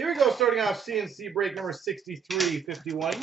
Here we go, starting off CNC break number 6351.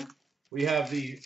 We have the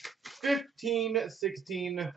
15-16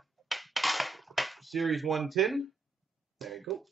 Series 110. There you go.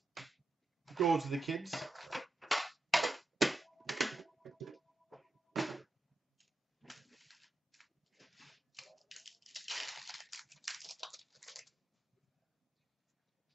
Go to the kids.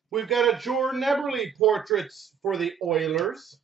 We've got a Jordan Eberle portraits for the Oilers.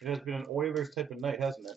It has been an Oilers type of night, hasn't it?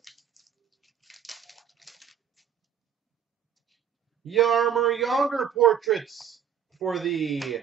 Jaromir Jagr portraits for the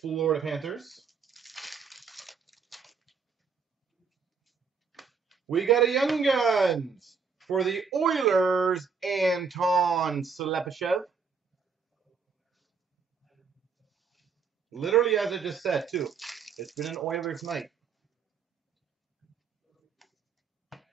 Florida Panthers. We got a Young Guns for the Oilers, Anton Slepyshev. Literally, as I just said, too. It's been an Oilers night.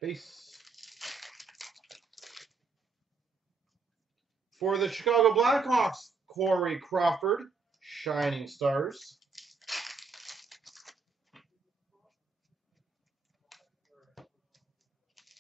Base. For the Chicago Blackhawks, Corey Crawford, Shining Stars.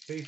Base.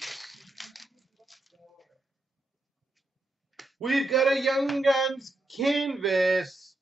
We've got a Young Guns canvas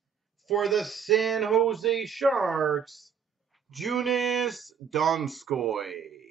for the San Jose Sharks, Joonas Donskoi.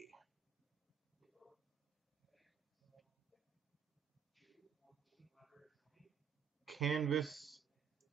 Canvas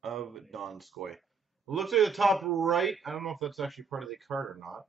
of Donskoi. Looks like the top right. I don't know if that's actually part of the card or not.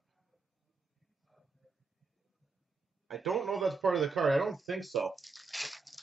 I don't know if that's part of the card. I don't think so.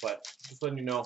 But just letting you know.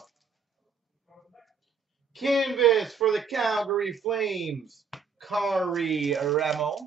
Canvas for the Calgary Flames, Karri Ramo.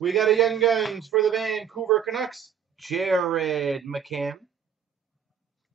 We got a Young Guns for the Vancouver Canucks, Jared McCann.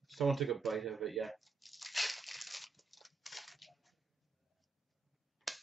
Someone took a bite of it, yeah.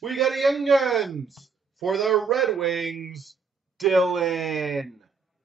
We got a Young Guns for the Red Wings, Dylan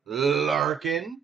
Larkin.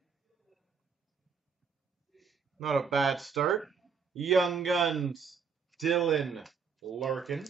Not a bad start. Young Guns, Dylan Larkin.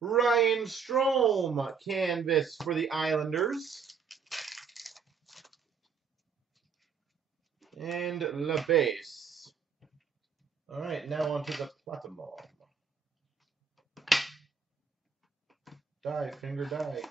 Ryan Strome, canvas for the Islanders. And LeBase. All right, now on to the Platinum. Die, finger die.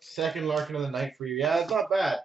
Second Larkin of the night for you. Yeah, it's not bad.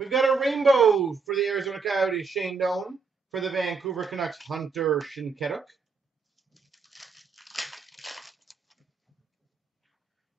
We've got a rainbow for the Arizona Coyotes, Shane Doan. For the Vancouver Canucks, Hunter Shinkaruk.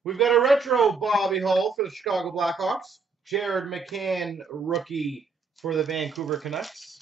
We've got a retro Bobby Hull for the Chicago Blackhawks. Jared McCann, rookie for the Vancouver Canucks.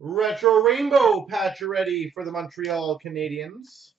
Retro Rainbow Pacioretty for the Montreal Canadiens.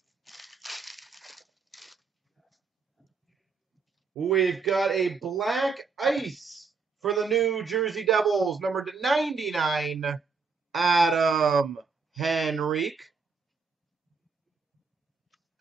We've got a Black Ice for the New Jersey Devils, number 99, Adam Henrique.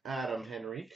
Adam Henrique.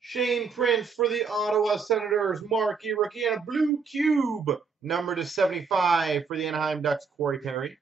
Shane Prince for the Ottawa Senators, Marquee rookie, and a blue cube, number to 75 for the Anaheim Ducks, Corey Perry.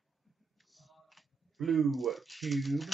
Blue cube.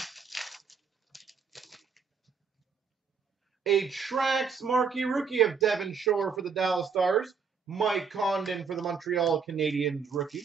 A Trax marquee rookie of Devin Shore for the Dallas Stars, Mike Condon for the Montreal Canadiens rookie.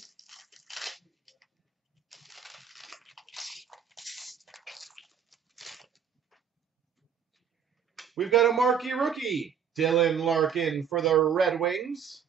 We've got a marquee rookie, Dylan Larkin for the Red Wings.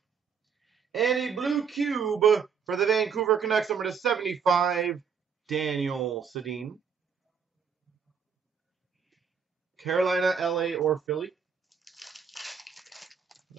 And a blue cube for the Vancouver Canucks, number to 75, Daniel Sedin. Carolina, LA, or Philly.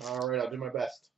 All right, I'll do my best.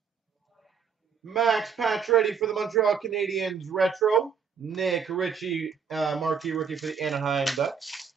Max Pacioretty for the Montreal Canadiens retro. Nick Ritchie, uh, marquee rookie for the Anaheim Ducks.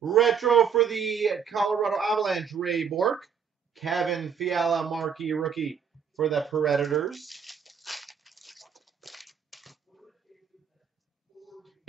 Retro for the Colorado Avalanche, Ray Bourque. Kevin Fiala marquee rookie for the Predators.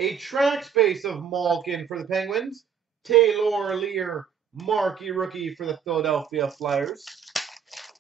A track space of Malkin for the Penguins. Taylor Leier marquee rookie for the Philadelphia Flyers.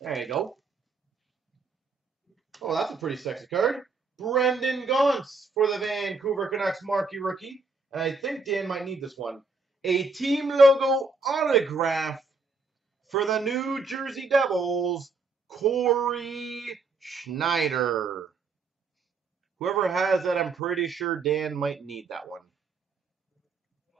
There you go. Oh, that's a pretty sexy card. Brendan Gaunce for the Vancouver Canucks marquee rookie. And I think Dan might need this one. A team logo autograph for the New Jersey Devils, Cory Schneider. Whoever has that, I'm pretty sure Dan might need that one.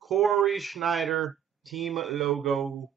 Cory Schneider, team logo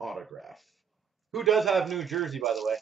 autograph. Who does have New Jersey, by the way?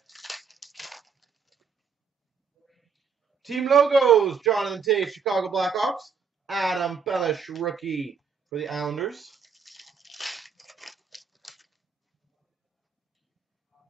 Team logos, Jonathan Toews, Chicago Blackhawks. Adam Pelech, rookie for the Islanders.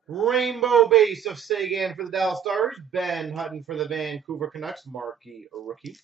Rainbow base of Seguin for the Dallas Stars. Ben Hutton for the Vancouver Canucks. A rookie.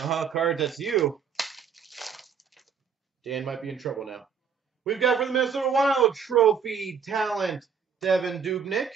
Uh-huh, cards, that's you. Dan might be in trouble now. We've got for the Minnesota Wild Trophy Talent, Devan Dubnyk.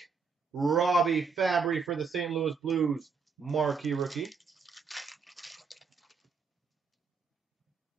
Robby Fabbri for the St. Louis Blues. Marquee rookie.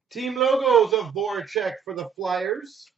Team logos of Voracek for the Flyers.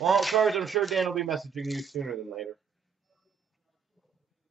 All cards, I'm sure Dan will be messaging you sooner than later.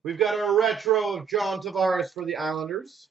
We've got a retro of John Tavares for the Islanders.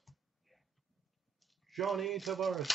Johnny Tavares.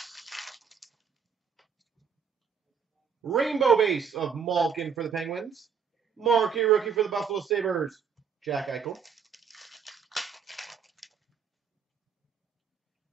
Rainbow base of Malkin for the Penguins. Marquee rookie for the Buffalo Sabres. Jack Eichel.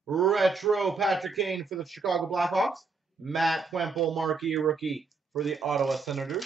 Retro Patrick Kane for the Chicago Blackhawks. Matt Puempel, marquee rookie for the Ottawa Senators.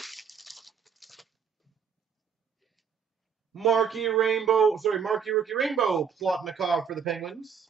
Marquee Rainbow, sorry, Marquee Rookie Rainbow, Plotnikov for the Penguins.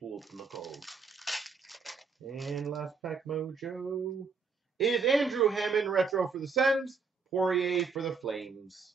Plotnikov. And last pack mojo is Andrew Hammond retro for the Sens, Poirier for the Flames.